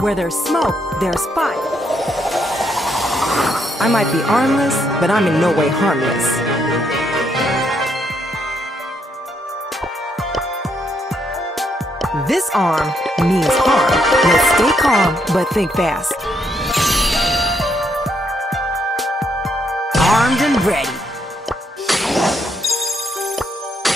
Where there's smoke, there's fire. I might be armless, but I'm in no way harmless. This arm means harm. Let's stay calm, but think fast. Armed and ready.